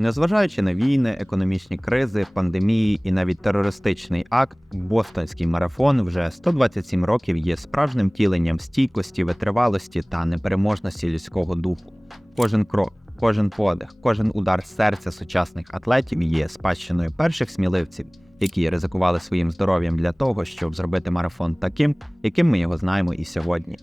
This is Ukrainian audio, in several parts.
Незважаючи на війни, економічні кризи, пандемії і навіть терористичний акт, бостонський марафон вже 127 років є справжнім тіленням стійкості, витривалості та непереможності людського духу. Кожен крок, кожен подих, кожен удар серця сучасних атлетів є спадщиною перших сміливців, які ризикували своїм здоров'ям для того, щоб зробити марафон таким, яким ми його знаємо і сьогодні.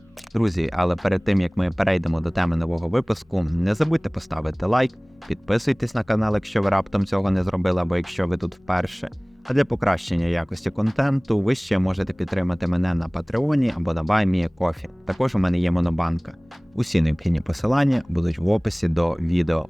Друзі, але перед тим як ми перейдемо до теми нового випуску, не забудьте поставити лайк, підписуйтесь на канал, якщо ви раптом цього не зробили, або якщо ви тут вперше. А для покращення якості контенту ви ще можете підтримати мене на Патреоні або на BuyMeACoffee. Також у мене є монобанка. Усі необхідні посилання будуть в описі до відео.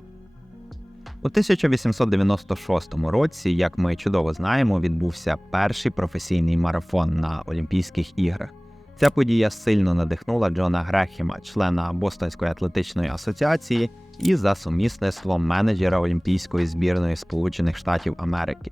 У 1896 році, як ми чудово знаємо, відбувся перший професійний марафон на Олімпійських іграх. Ця подія сильно надихнула Джона Грехіма, члена Бостонської атлетичної асоціації, і за сумісництвом менеджера Олімпійської збірної Сполучених Штатів Америки.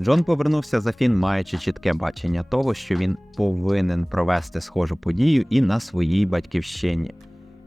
Джон повернувся за фін, маючи чітке бачення того, що він повинен провести схожу подію і на своїй батьківщині.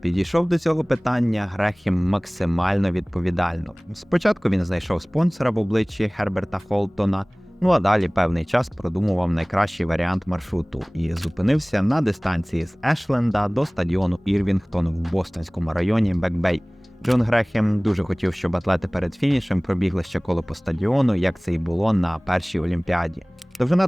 Підійшов до цього питання Грехім максимально відповідально. Спочатку він знайшов спонсора в обличчі Герберта Холтона, ну а далі певний час продумував найкращий варіант маршруту і зупинився на дистанції з Ешленда до стадіону Ірвінгтон в Бостонському районі Бекбей. Джон Грехем дуже хотів, щоб атлети перед фінішем пробігли ще коло по стадіону, як це й було на першій олімпіаді. Довжина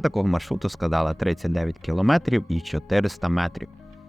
такого маршруту складала 39 кілометрів і 400 метрів.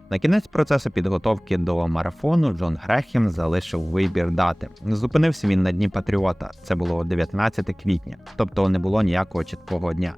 На кінець процесу підготовки до марафону Джон Грехем залишив вибір дати. Зупинився він на дні Патріота. Це було 19 квітня, тобто не було ніякого чіткого дня.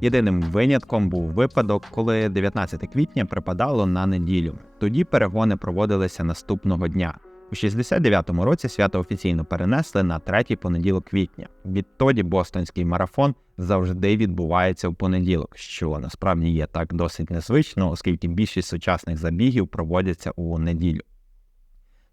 Єдиним винятком був випадок, коли 19 квітня припадало на неділю. Тоді перегони проводилися наступного дня. У 69-му році свято офіційно перенесли на третій понеділок квітня. Відтоді бостонський марафон завжди відбувається в понеділок, що насправді є так досить незвично, оскільки більшість сучасних забігів проводяться у неділю.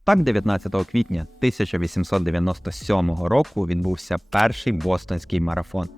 Так, 19 квітня 1897 року відбувся перший бостонський марафон.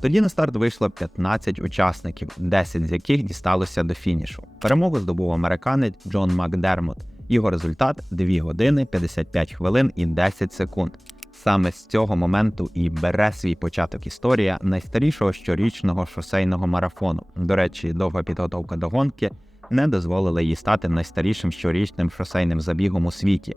Тоді на старт вийшло 15 учасників, 10 з яких дісталося до фінішу. Перемогу здобув американець Джон Макдермот. Його результат 2 години 55 хвилин і 10 секунд. Саме з цього моменту і бере свій початок історія найстарішого щорічного шосейного марафону. До речі, довга підготовка до гонки не дозволила їй стати найстарішим щорічним шосейним забігом у світі,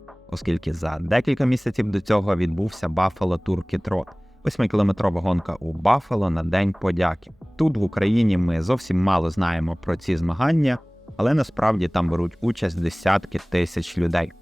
оскільки за декілька місяців до цього відбувся Buffalo Turkey Trot – 8-кілометрова гонка у Баффало на День подяки. Тут в Україні ми зовсім мало знаємо про ці змагання, але насправді там беруть участь десятки тисяч людей.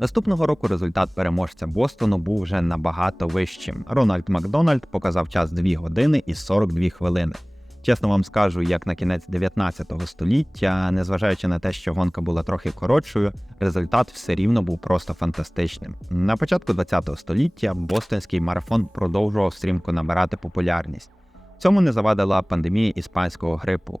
Наступного року результат переможця Бостону був вже набагато вищим. Рональд Макдональд показав час 2 години і 42 хвилини. Чесно вам скажу, як на кінець 19 століття, незважаючи на те, що гонка була трохи коротшою, результат все рівно був просто фантастичним. На початку 20 століття бостонський марафон продовжував стрімко набирати популярність. Цьому не завадила пандемія іспанського грипу,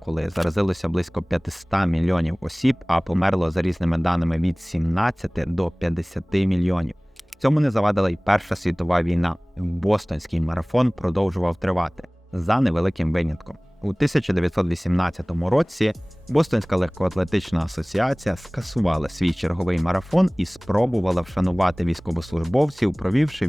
коли заразилося близько 500 мільйонів осіб, а померло за різними даними від 17 до 50 мільйонів. Цьому не завадила й Перша світова війна. Бостонський марафон продовжував тривати за невеликим винятком. У 1918 році Бостонська легкоатлетична асоціація скасувала свій черговий марафон і спробувала вшанувати військовослужбовців, провівши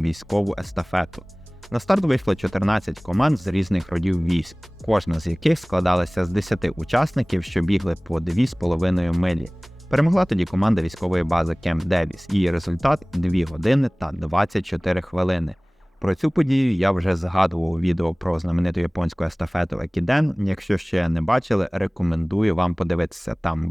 військову естафету. На старт вийшло 14 команд з різних родів військ, кожна з яких складалася з 10 учасників, що бігли по 2,5 милі. Перемогла тоді команда військової бази Кемп Девіс. Її результат 2 години та 24 хвилини. Про цю подію я вже згадував у відео про знамениту японську естафету Екіден. Якщо ще не бачили, рекомендую вам подивитися там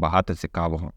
багато цікавого.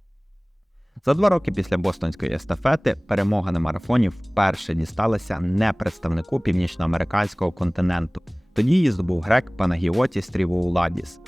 За два роки після бостонської естафети перемога на марафоні вперше дісталася не представнику північноамериканського континенту. Тоді її здобув грек Панагіотіс Трівоуладіс.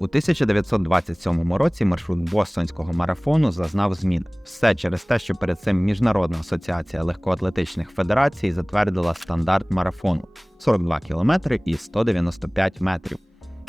У 1927 році маршрут бостонського марафону зазнав змін. Все через те, що перед цим Міжнародна асоціація легкоатлетичних федерацій затвердила стандарт марафону 42 км і 195 метрів.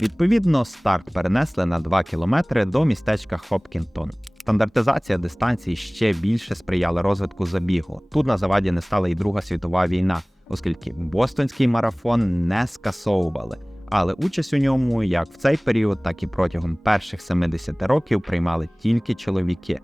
Відповідно, старт перенесли на 2 км до містечка Хопкінтон. Стандартизація дистанцій ще більше сприяла розвитку забігу. Тут на заваді не стала і Друга світова війна, оскільки бостонський марафон не скасовували. Але участь у ньому як в цей період, так і протягом перших 70 років приймали тільки чоловіки.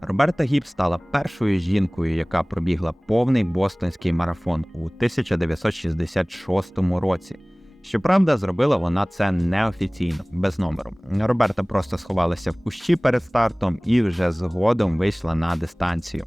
Роберта Гіб стала першою жінкою, яка пробігла повний бостонський марафон у 1966 році. Щоправда, зробила вона це неофіційно, без номеру. Роберта просто сховалася в кущі перед стартом і вже згодом вийшла на дистанцію.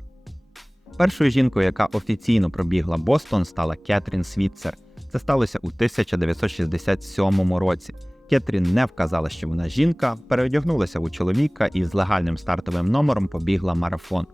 Першою жінкою, яка офіційно пробігла Бостон, стала Кетрін Світцер. Це сталося у 1967 році. Кетрін не вказала, що вона жінка, переодягнулася у чоловіка і з легальним стартовим номером побігла марафон.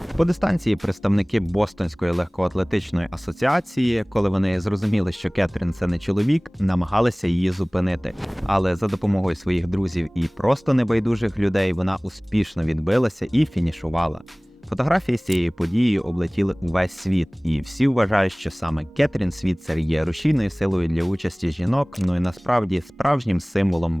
По дистанції представники Бостонської легкоатлетичної асоціації, коли вони зрозуміли, що Кетрін це не чоловік, намагалися її зупинити. Але за допомогою своїх друзів і просто небайдужих людей вона успішно відбилася і фінішувала. Фотографії з цією подією облетіли увесь світ, і всі вважають, що саме Кетрін Світцер є рушійною силою для участі жінок, ну і насправді справжнім символом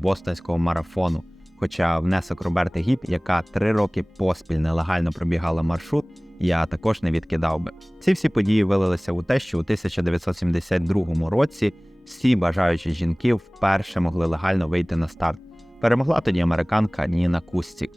бостонського марафону. Хоча внесок Роберти Гіп, яка три роки поспіль нелегально пробігала маршрут, я також не відкидав би. Ці всі події вилилися у те, що у 1972 році всі бажаючі жінки вперше могли легально вийти на старт. Перемогла тоді американка Ніна Кустік.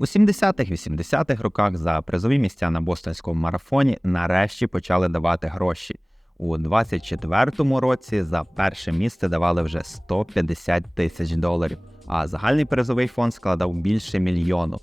У 70-х-80-х роках за призові місця на бостонському марафоні нарешті почали давати гроші. У 24-му році за перше місце давали вже 150 тисяч доларів, а загальний призовий фонд складав більше мільйону.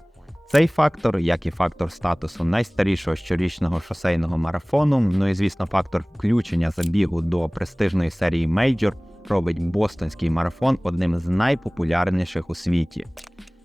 Цей фактор, як і фактор статусу найстарішого щорічного шосейного марафону, ну і звісно, фактор включення забігу до престижної серії Мейджор, робить бостонський марафон одним з найпопулярніших у світі.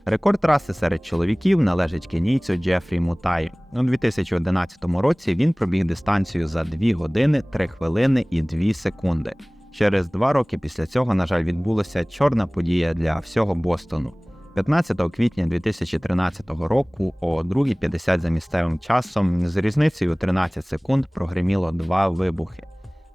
Рекорд траси серед чоловіків належить кенійцю Джефрі Мутай. У 2011 році він пробіг дистанцію за 2 години, 3 хвилини і 2 секунди. Через два роки після цього, на жаль, відбулася чорна подія для всього Бостону. 15 квітня 2013 року о 2.50 за місцевим часом з різницею 13 секунд прогреміло два вибухи.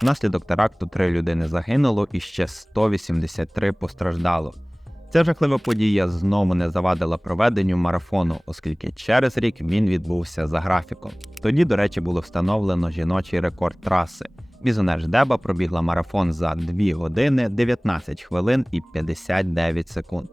Внаслідок теракту три людини загинуло і ще 183 постраждало. Ця жахлива подія знову не завадила проведенню марафону, оскільки через рік він відбувся за графіком. Тоді, до речі, було встановлено жіночий рекорд траси. Бізонеж Деба пробігла марафон за 2 години, 19 хвилин і 59 секунд.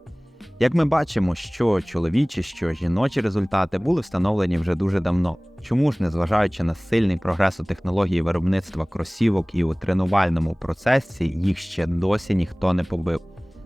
Як ми бачимо, що чоловічі, що жіночі результати були встановлені вже дуже давно. Чому ж, незважаючи на сильний прогрес у технології виробництва кросівок і у тренувальному процесі, їх ще досі ніхто не побив.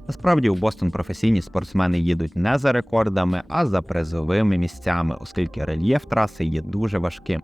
Насправді у Бостон професійні спортсмени їдуть не за рекордами, а за призовими місцями, оскільки рельєф траси є дуже важким.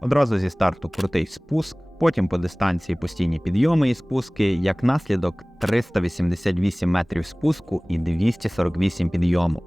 Одразу зі старту крутий спуск, потім по дистанції постійні підйоми і спуски, як наслідок 388 метрів спуску і 248 підйому.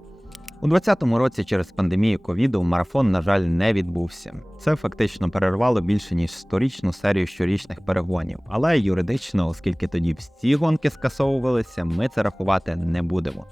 У 2020 році через пандемію ковіду марафон, на жаль, не відбувся. Це фактично перервало більше ніж сторічну серію щорічних перегонів, але юридично, оскільки тоді всі гонки скасовувалися, ми це рахувати не будемо.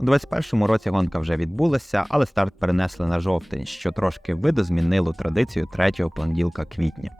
У 2021 році гонка вже відбулася, але старт перенесли на жовтень, що трошки видозмінило традицію третього понеділка квітня.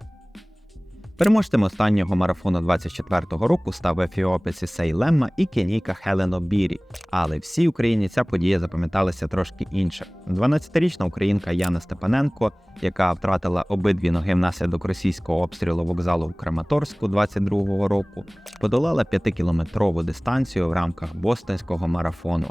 Переможцем останнього марафону 24-го року став ефіопець Ісей Лемма і кенійка Хелен Обірі. Але всій Україні ця подія запам'яталася трошки інше. 12-річна українка Яна Степаненко, яка втратила обидві ноги внаслідок російського обстрілу вокзалу в Краматорську 22-го року, подолала 5-кілометрову дистанцію в рамках бостонського марафону.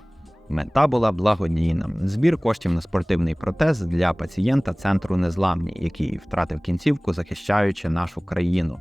Мета була благодійна збір коштів на спортивний протез для пацієнта центру Незламні, який втратив кінцівку, захищаючи нашу країну.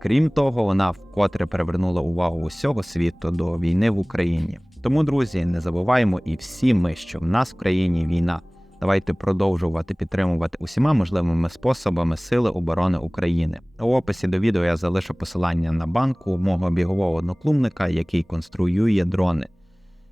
Крім того, вона вкотре привернула увагу усього світу до війни в Україні. Тому, друзі, не забуваємо і всі ми, що в нас в країні війна. Давайте продовжувати підтримувати усіма можливими способами Сили оборони України. У описі до відео я залишу посилання на банку мого бігового одноклубника, який конструює дрони.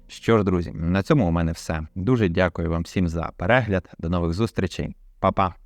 Що ж, друзі, на цьому у мене все. Дуже дякую вам всім за перегляд. До нових зустрічей, Па-па!